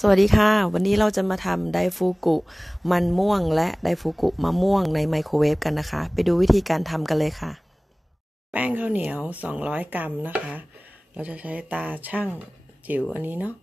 สวัสดีค่ะ วันนี้เราจะมาทำไดฟูกุมันม่วงและไดฟูกุมะม่วงในไมโครเวฟกันนะคะ ไปดูวิธีการทำกันเลยค่ะ แป้งข้าวเหนียว 200 กรัมนะคะ เราจะใช้ตาช่างจิ๋วอันนี้เนาะ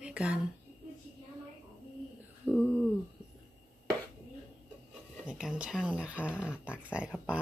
ในการในการช่างนะคะ ตักใส่เข้าไป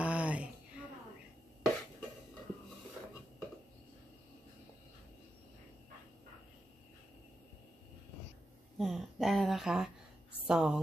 ได้แล้ว นะคะ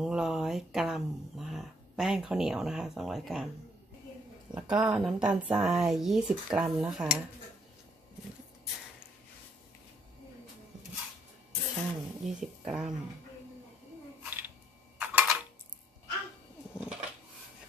200 กรัมนะคะแป้งข้าวเหนียวนะคะ 200 กรัม แล้วก็น้ำตาลทราย 20 กรัมนะคะช่าง20 กรัม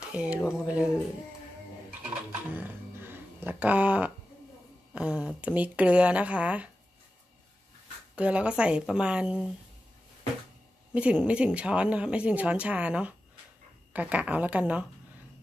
เทรวมกันไปเลยแล้วก็จะมีเกลือนะคะ เกลือเราก็ใส่ประมาณ ไม่ถึงไม่ถึงช้อนนะคะไม่ถึงช้อนชาเนาะกะกะเอาแล้วกันเนาะ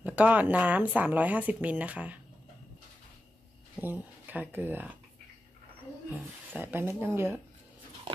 แล้วก็น้ำสามร้อยห้าสิบมิลนะคะนี่ค่ะเกลือใส่ไปไม่ต้องเยอะ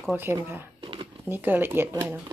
กลัวเค็มค่ะ อันนี้เกลือละเอียดด้วยเนาะ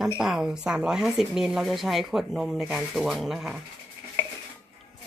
น้ำเปล่าสามร้อยห้าสิบมิลเราจะใช้ขวดนมในการตวงนะคะ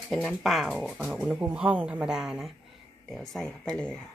เป็นน้ำเปล่าอุณหภูมิห้องธรรมดานะ เดี๋ยวใส่เข้าไปเลยค่ะ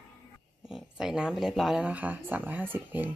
ใส่น้ำไปเรียบร้อยแล้วนะคะสามร้อยห้าสิบมิล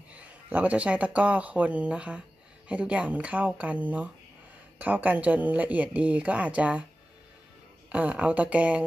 เราก็จะใช้ตะก้อคนนะคะ ให้ทุกอย่างมันเข้ากันเนาะเข้ากันจนละเอียดดีก็อาจจะเอาตะแกรง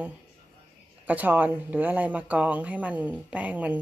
กระชอนหรืออะไรมากองให้มันแป้งมัน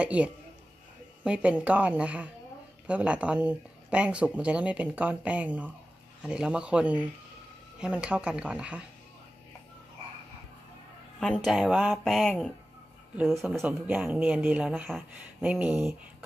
ละเอียดไม่เป็นก้อนนะคะ เพื่อเวลาตอนแป้งสุกมันจะได้ไม่เป็นก้อนแป้งเนาะเดี๋ยวเรามาคนให้มันเข้ากันก่อนนะคะ มั่นใจว่าแป้ง หรือส่วนผสมทุกอย่างเนียนดีแล้วนะคะ ไม่มี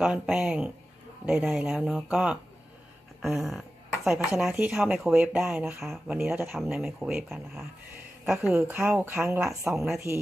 ก้อนแป้งใด ๆ แล้วเนาะก็ใส่ภาชนะที่เข้าไมโครเวฟได้นะคะ วันนี้เราจะทำในไมโครเวฟกันนะคะ ก็คือเข้าครั้งละ 2 นาที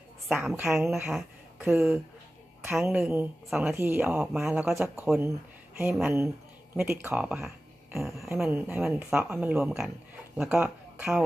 3 ครั้งนะคะ คือครั้งหนึ่ง2 นาทีออกมาแล้วก็จะคนให้มันไม่ติดขอบอะค่ะให้มันให้มันเซาะให้มันรวมกัน แล้วก็เข้า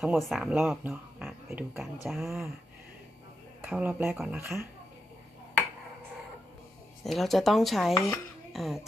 ทั้งหมด 3 รอบเนาะะไปดูกันจ้า เข้ารอบแรกก่อนนะคะ เดี๋ยวเราจะต้องใช้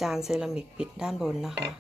จานเซรามิกปิดด้านบนนะคะ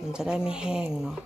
มันจะได้ไม่แห้งเนาะ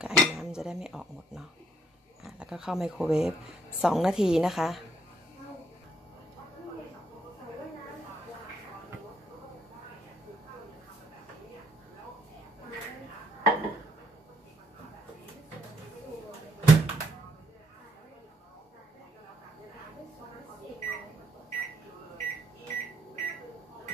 ก็ไอ้น้ำจะได้ไม่ออกหมดเนาะแล้วก็เข้าไมโครเวฟ2นาทีนะคะ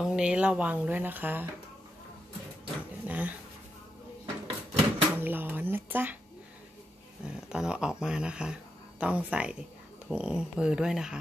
ตรงนี้ระวังด้วยนะคะ เดี๋ยวนะ มันร้อนนะจ๊ะตอนเราออกมานะคะ ต้องใส่ถุงมือด้วยนะคะ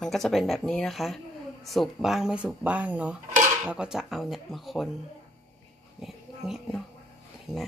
มันก็จะเป็นแบบนี้นะคะ สุกบ้างไม่สุกบ้างเนาะแล้วก็จะเอาเนี่ยมาคนเนี่ยเงี้ยเนาะ เห็นไหม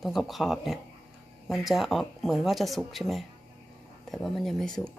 ตรงขอบขอบเนี่ย มันจะออกเหมือนว่าจะสุกใช่ไหมแต่ว่ามันยังไม่สุก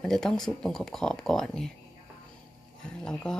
มันจะต้องสุกตรงขอบขอบก่อนไงเราก็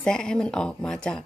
แซะให้มันออกมาจาก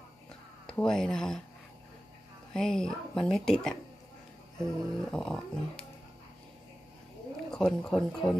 ถ้วยนะคะ ให้มันไม่ติดอะ่ะเออเอาออกเนาะคนคนคน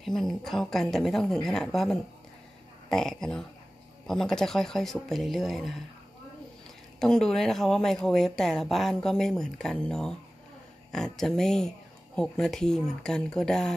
ให้มันเข้ากันแต่ไม่ต้องถึงขนาดว่ามันแตกอะเนาะเพราะมันก็จะค่อยๆ สุกไปเรื่อยๆนะคะ ต้องดูด้วยนะคะว่าไมโครเวฟแต่ละบ้านก็ไม่เหมือนกันเนาะอาจจะไม่หกนาทีเหมือนกันก็ได้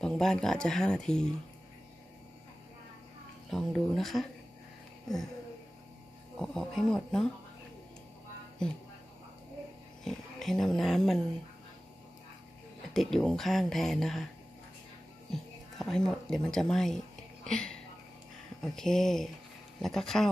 บางบ้านก็อาจจะห้านาที ลองดูนะคะออกออกให้หมดเนาะให้น้ำน้ำมันติดอยู่ข้างแทนนะคะเอาให้หมด เดี๋ยวมันจะไหม้ โอเค แล้วก็เข้า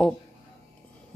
อบ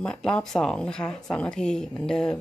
มารอบสองนะคะสองนาทีเหมือนเดิม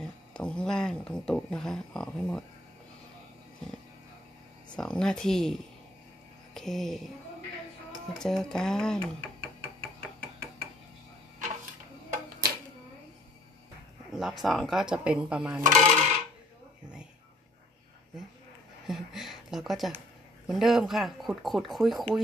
นะตรงข้างล่างตรงตุนะคะ ออกให้หมดสองนาที โอเคมาเจอกันรอบสองก็จะเป็นประมาณนี้เห็นไหมเราก็จะเหมือนเดิมค่ะ ขุดขุดคุยคุย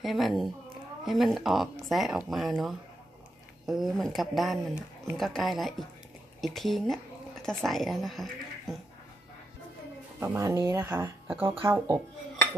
ให้มัน ให้มันออกแซะออกมาเนาะเออเหมือนกับด้านมันมันก็ใกล้แล้วอีกอีกทีนะก็จะใส่แล้วนะคะ ประมาณนี้นะคะ แล้วก็เข้าอบ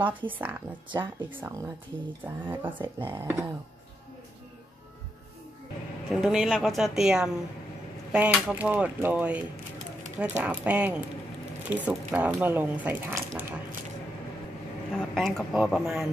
รอบที่สามนะจ๊ะอีกสองนาทีจ้าก็เสร็จแล้ว ถึงตรงนี้เราก็จะเตรียมแป้งข้าวโพดโรยเพื่อจะเอาแป้งที่สุกแล้วมาลงใส่ถาดนะคะแป้งข้าวโพดประมาณ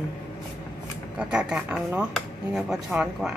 ก็กะกะเอาเนาะนี่เราก็ช้อนกว่า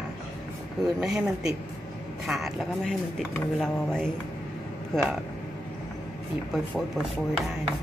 คือไม่ให้มันติดถาดแล้วก็ไม่ให้มันติดมือเราเอาไว้เผื่อบีบโปรยโปรยโปรยโปรยได้นะ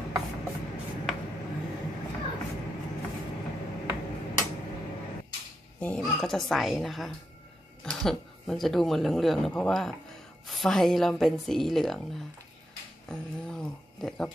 นี่มันก็จะใสนะคะ มันจะดูเหมือนเหลืองๆนะเพราะว่าไฟเราเป็นสีเหลืองนะคะอ้าวเดี๋ยวก็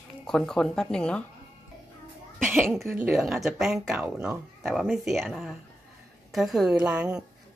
คนๆแป๊บหนึ่งเนาะ แป้งขึ้นเหลืองอาจจะแป้งเก่าเนาะแต่ว่าไม่เสียนะคะ ก็คือล้าง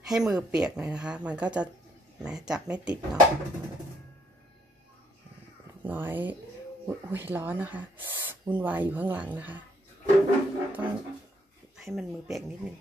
ให้มือเปียกหน่อยนะคะ มันก็จะแหมจับไม่ติดเนาะลูกน้อยอุ้ยร้อนนะคะวุ่นวายอยู่ข้างหลังนะคะ ต้องให้มันมือเปียกนิดนึง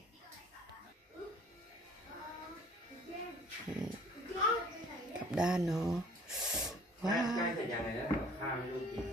กลับด้านเนาะว้าว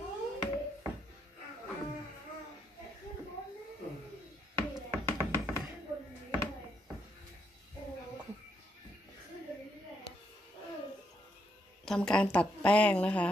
ทำการตัดแป้งนะคะ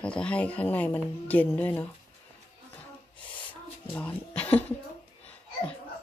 ก็จะให้ข้างในมันเย็นด้วยเนาะร้อนอ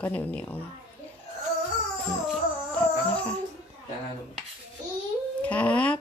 ก็เหนียวเหนียวนะคะครับ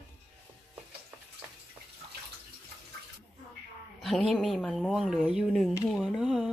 ตอนนี้มีมันม่วงเหลืออยู่หนึ่งหัวนะคะ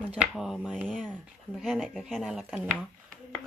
มันจะพอไหมอะทำแค่ไหนก็แค่นั้นละกันเนาะ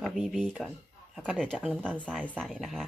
ก็บีบีก่อน แล้วก็เดี๋ยวจะเอาน้ำตาลทรายใส่นะคะ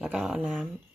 แล้วก็เอาน้ำ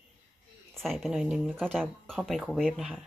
ใส่ไปหน่อยนึงแล้วก็จะเข้าไปโครเวฟนะคะ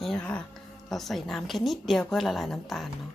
นี่นะคะ เราใส่น้ำแค่นิดเดียวเพื่อละลายน้ำตาลเนาะ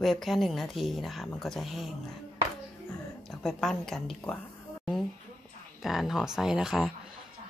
เวฟแค่หนึ่งนาทีนะคะ มันก็จะแห้งแล้วเราไปปั้นกันดีกว่า การห่อไส้นะคะ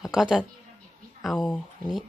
แล้วก็จะเอาอันนี้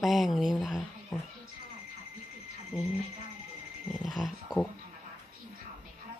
แป้งนี้นะคะนี่นี่นะคะคลุก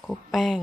คลุกแป้ง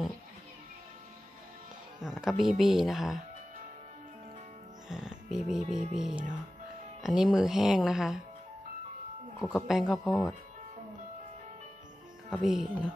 แล้วก็บีบีนะคะ บีบีบีบีเนาะอันนี้มือแห้งนะคะคลุกกับแป้งข้าวโพดก็บีเนาะ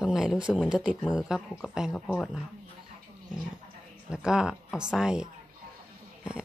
ตรงไหนรู้สึกเหมือนจะติดมือก็คลุกกับแป้งข้าวโพดเนาะแล้วก็เอาไส้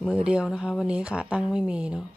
มือเดียวนะคะ วันนี้ขาตั้งไม่มีเนาะ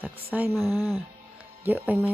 ตักไส้มา เยอะไปไหม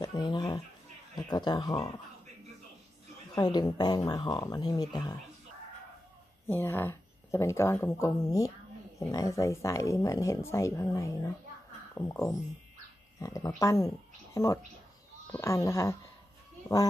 แบบนี้นะคะ แล้วก็จะห่อ ค่อยดึงแป้งมาห่อมันให้มิดนะคะ นี่นะคะ จะเป็นก้อนกลมๆนี้ เห็นไหมใสๆเหมือนเห็นไส้อยู่ข้างในเนาะ กลมๆอะเดี๋ยวมาปั้นให้หมดทุกอันนะคะ ว่า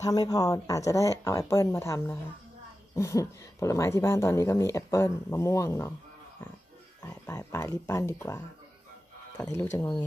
ถ้าไม่พออาจจะได้เอาแอปเปิลมาทำนะคะ ผลไม้ที่บ้านตอนนี้ก็มีแอปเปิลมะม่วงเนาะอะไปไปไปรีบปั้นดีกว่าก่อนที่ลูกจะงงเง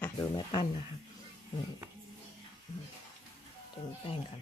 อะดูแม่ปั้นนะคะ อืมอืมแป้งก่อน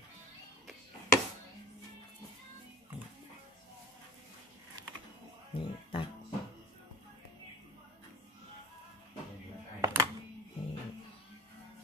นี่ตักนี่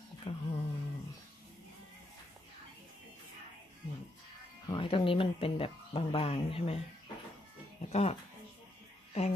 แล้วก็ห่อห่อให้ตรงนี้มันเป็นแบบบางๆ ใช่ไหมแล้วก็แป้ง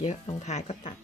เยอะตรงท้ายก็ตัด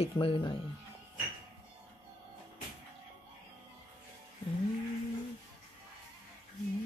ติดมือหน่อยอืมอืม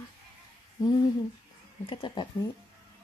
อืมมันก็จะแบบนี้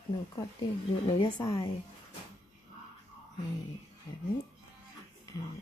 หนูกดดิหนูหนูจะใส่อืมแบบนี้อืม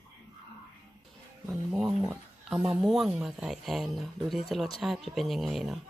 มันม่วงหมด เอามาม่วงมาใส่แทนเนาะ ดูที่จะรสชาติจะเป็นยังไงเนาะ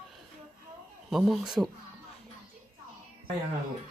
มะม่วงสุกไม่ยังไงลูก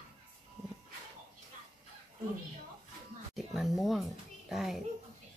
ติดมันม่วง ได้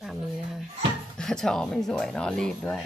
ตามนี้นะคะชอไม่สวยเนาะรีบด้วย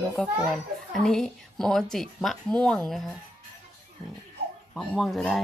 ลูกก็ควร อันนี้โมจิมะม่วงนะคะมะม่วงจะได้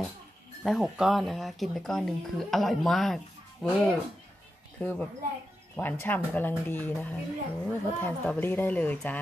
ได้หกก้อนนะคะ กินไปก้อนหนึ่งคืออร่อยมากเวอร์คือแบบหวานฉ่ำกำลังดีนะคะโอ้ทดแทนสตรอเบอรี่ได้เลยจ้า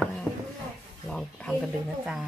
ลองทำกันดูนะจ๊ะ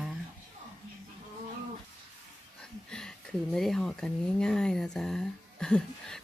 คือไม่ได้ห่อกันง่าย ๆ นะจ๊ะ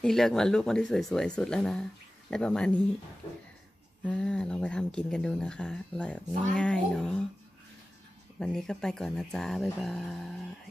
นี่เลือกมาลูกมาที่สวยๆสุดแล้วนะ ได้ประมาณนี้อ่าลองไปทำกินกันดูนะคะอร่อยแบบง่ายๆเนาะวันนี้ก็ไปก่อนนะจ๊ะ บ๊ายบาย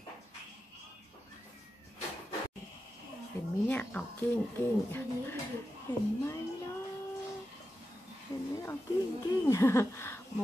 เห็นไหมเนี่ยเอากิ้งกิ้งเห็นไหมเนาะเห็นไหมเอากิ้งกิ้งโม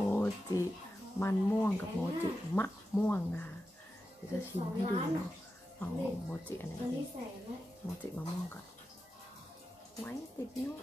จิ มันม่วงกับโมจิมะม่วงนะคะเดี๋ยวจะชิมให้ดูเนาะเอาโมจิอันไหนดีโมจิมะม่วงก่อนไว้ติดนิ้ว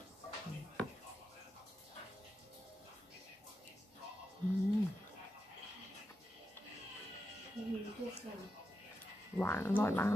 หวานอร่อยมาก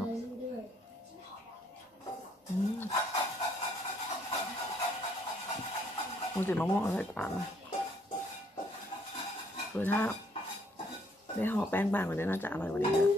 อืมโมจิมะม่วงอร่อยกว่านะคือถ้าได้ห่อแป้งบางกว่านี้น่าจะอร่อยกว่านี้เยอะ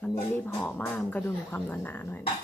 อันนี้รีบห่อมากมันก็ดูมีความหนาๆหน่อยนะ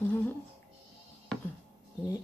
นี่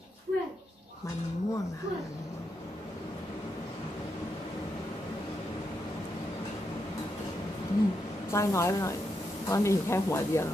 มันม่วงนะคะไส้น้อยไปหน่อยเพราะมันมีอยู่แค่หัวเดียว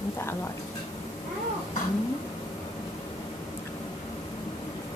มันจะอร่อย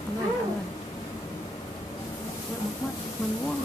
อร่อยอร่อยเยอะมากๆมันม่วง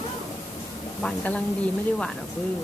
หวานกำลังดีไม่ได้หวานแบบบื้อ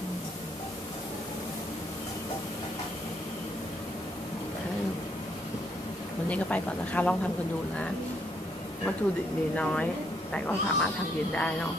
อืมเออวัน นี้ก็ไปก่อนนะคะ ลองทำกันดูนะ วัตถุดิบมีน้อย แต่ก็สามารถทำเย็นได้เนาะ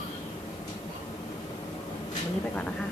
วันนี้ไปก่อนนะคะ